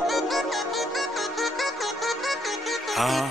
Uh huh.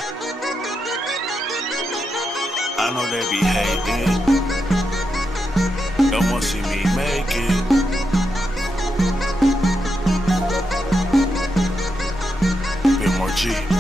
I know they be hating. Don't want to see me make it. Bit more G.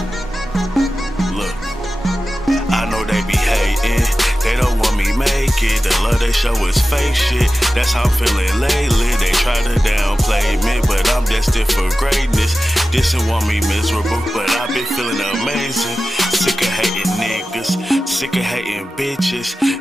The love they show is fake shit. That's how I'm feeling lately. They try to downplay me, but I'm destined for greatness. Didn't want me miserable, but I've been feeling amazing. Sick of hating niggas, sick of hating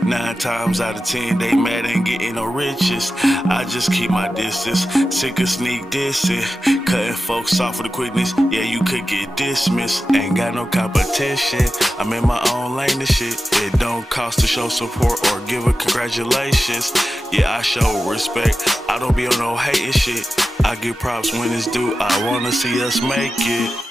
Nine times out of ten, they mad and getting no riches. I just keep my distance, sick of sneak dissing. Cutting folks off with the quickness, yeah, you could get dismissed. Ain't got no competition, I'm in my own lane and shit. It don't cost to show support or give a congratulations. Yeah, I show respect, I don't be on no hating shit. I give props when it's due, I wanna see us make it.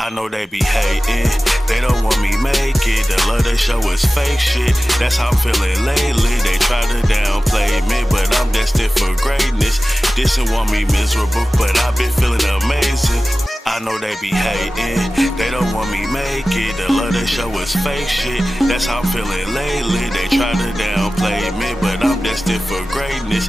I know they be hating, they don't want me make it. The love they show is fake shit. That's how I'm feeling lately. They try to downplay me, but I'm destined for greatness. Didn't want me miserable, but I've been feeling amazing. I know they be hating, they don't want me make it. The love they show is fake shit. That's how I'm feeling lately. They try to downplay me, but I'm destined for greatness.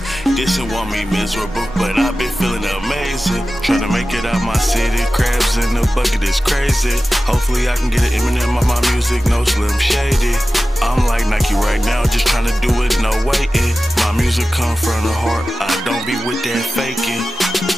Me miserable, but I've been feeling amazing. Trying to make it out my city, crabs in the bucket is crazy. Hopefully I can get an Eminem on my music, no Slim Shady. I'm like Nike right now, just trying to do it, no waiting. My music come from the heart, I don't be with that faking.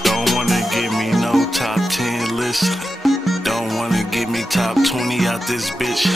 Don't wanna give me no top 10 list. Don't wanna give me top 20 out this bitch.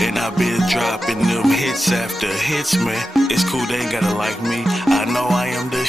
And I been dropping them hits after hits, man. It's cool, they ain't gotta like me. I know I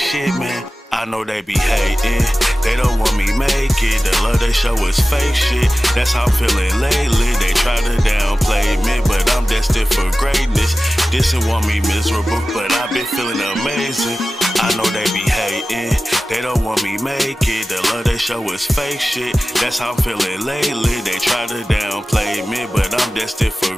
shit, man. I know they be hating, they don't want me make it. The love they show is fake shit. That's how I'm feeling lately. They try to downplay me, but I'm destined for greatness. This not want me miserable, but I've been feeling amazing. I know they be hating, they don't want me make it. The love they show is fake shit. That's how I'm feeling lately. They try to downplay me, but I'm destined for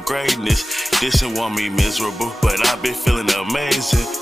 greatness. This not want me miserable, but I've been feeling amazing.